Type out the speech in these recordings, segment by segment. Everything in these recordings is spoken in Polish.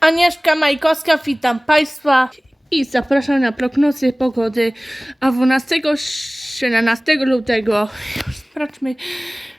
Agnieszka Majkowska, witam Państwa i zapraszam na prognozy pogody. A 12, 17 lutego, sprawdźmy,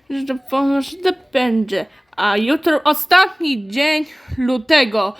że może będzie. A jutro ostatni dzień lutego.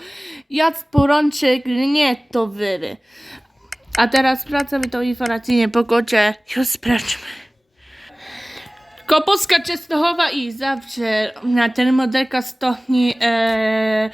Jac porączek nie to wyry. A teraz wracamy do informacji o pogodzie. Już sprawdźmy. Kopuska Częstochowa i zawsze na ten modelka stopni e,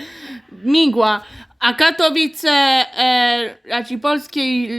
migła. A Katowice, e, Racipolskiej,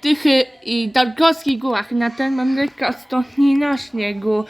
Tychy i Darkowskich Gółach na ten modelka stopni na śniegu.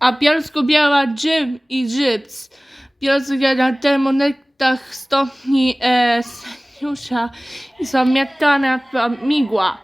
A Bielsko-Biała Dżym i Życ. Bielsko na ten modelkach stopni e, seniusza i zamiatana migła.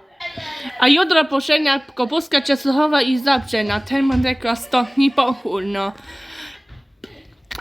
A jutro poszednia Kopuska Częstochowa i Zabrze na termometra stopni pochólno.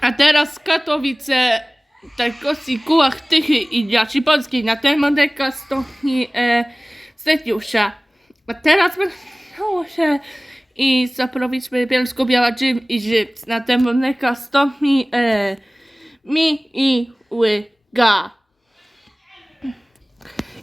A teraz Katowice, Tarkowski, Kułach, Tychy i Jaci Polskiej na termometra stopni e, Setiusza. A teraz będą się i zaprowadzimy Bielsko-Biała Dżym i Życ na termometra stopni e, Mi i Łyga.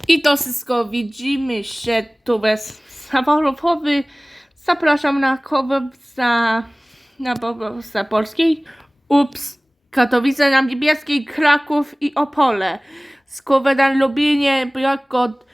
I to wszystko widzimy się tu bez samolotowy. Zapraszam na Kobza na Kobza Polskiej. Ups. Katowice na Niebieskiej, Kraków i Opole. Na Lubinie, Brakot,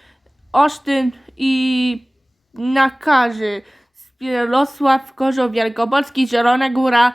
Olsztyn i Nakarzy. Spierosław, Gorzów Wielkopolski, Zielona Góra,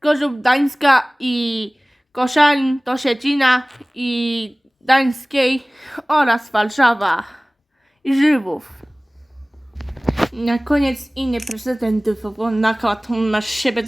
Gorzów Gdańska i Koszalin do Szczecina i Gdańskiej oraz Warszawa i Żywów. Na koniec inny prezydent nakładł na siebie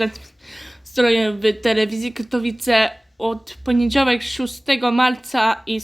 ten stroje w telewizji Katowice od poniedziałek 6 marca i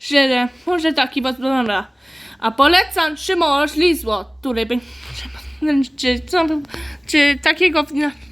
że może taki was wygląda. A polecam Szymon Ślizło, który by czy, co, czy takiego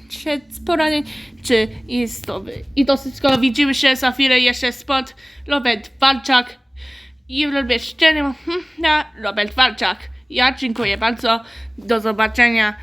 czy sporanie, czy istowy. I to wszystko widzimy się za chwilę jeszcze spod Robert Walczak i robię szczery na Robert Walczak. Ja dziękuję bardzo. Do zobaczenia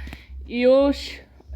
już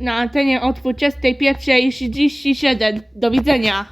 na antenie o 21.37. Do widzenia.